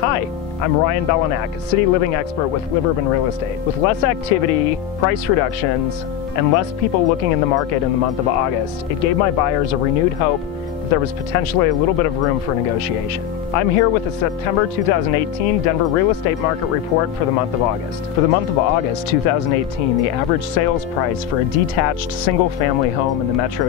Hi, I'm Ryan Belinak, city living expert with Live Urban Real Estate. With less activity, price reductions, and less people looking in the market in the month of August, it gave my buyers a renewed hope that there was potentially a little bit of room for negotiation. I'm here with the September 2018 Denver Real Estate Market Report for the month of August. For the month of August 2018, the average sales price for a detached single family home in the metro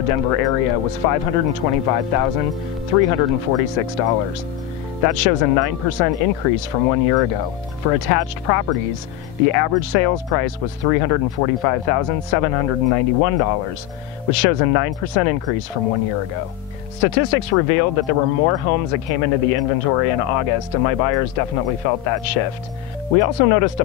Denver area was $525,346. That shows a 9% increase from one year ago. For attached properties, the average sales price was $345,791, which shows a 9% increase from one year ago. Statistics revealed that there were more homes that came into the inventory in August, and my buyers definitely felt that shift. We also noticed a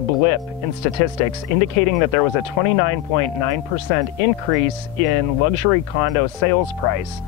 blip in statistics indicating that there was a 29.9% increase in luxury condo sales price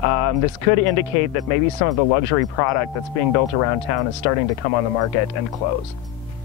um, this could indicate that maybe some of the luxury product that's being built around town is starting to come on the market and close.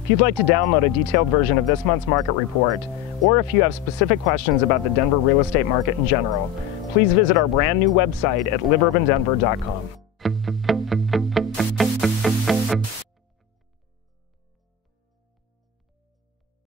If you'd like to download a detailed version of this month's market report, or if you have specific questions about the Denver real estate market in general, please visit our brand new website at liveurbandenver.com.